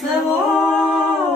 село,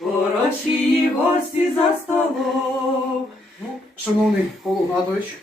урочі гості за столом. Ну, шановний Павло Гнатович,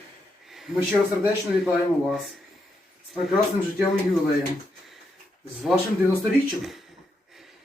ми щиро сердечно вітаємо вас з прекрасним життєвим ювілеєм, з вашим 90-річчям.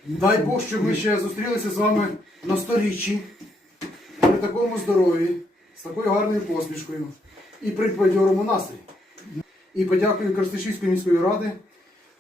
Дай Бог, щоб ми ще зустрілися з вами на 100-річчі, при такому здоров'ї, з такою гарною посмішкою і при бадьорому настрої. І подякую Коростишівської міської ради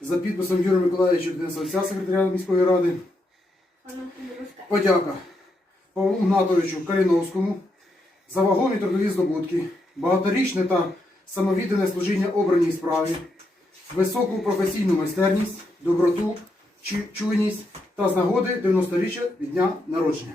за підписом Юрія Миколаївича Денисовця, секретаря міської ради. Подяка Павлу Гнатовичу Каліновському за вагомі трудові здобутки, багаторічне та самовіддане служіння обраній справі, високу професійну майстерність, доброту, чуйність та з нагоди 90-річчя від дня народження.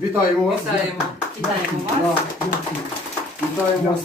Вітаємо вас! Вітаємо, вітаємо вас. Вітаємо вас!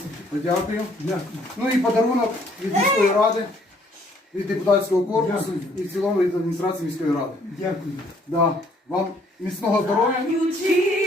Дякую. Ну і подарунок від міської ради, від депутатського корпусу і в цілому від адміністрації міської ради. Дякую. Да. Вам міцного здоров'я! Знаючи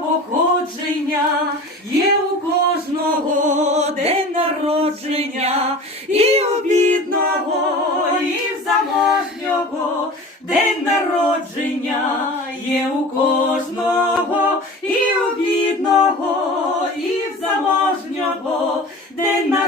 походження, є у кожного день народження, і у бідного, і в заможнього день народження, є у кожного,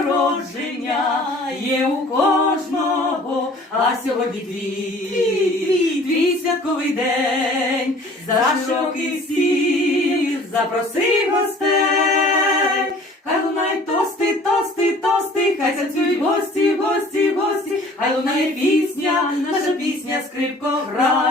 народження, є у кожного, а сьогодні твій, твій святковий день, за широкий стіл запроси гостей, хай лунають тости, тости, тости, хай танцюють гості, гості, гості, хай лунає пісня, наша пісня, скрипко, грай,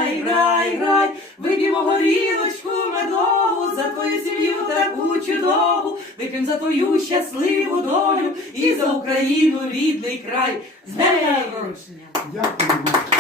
вип'ємо за твою щасливу долю і за Україну рідний край. З днем народження! Дякую.